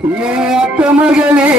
அத்த மகளே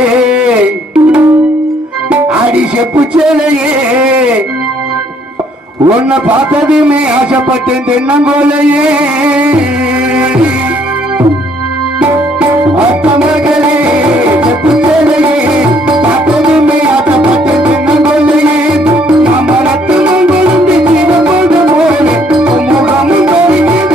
அடி செப்பு சேலையே. உன்னை பார்த்ததுமே ஆசைப்பட்டேன் தென்னங்கோலையே.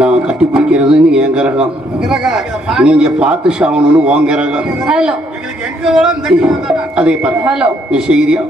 நான் கட்டி பிடிக்கிறது என் கிரகம். பார்த்து சாகணும்னு உன் கிரகம். அதே பார்த்து நீ செய்தியா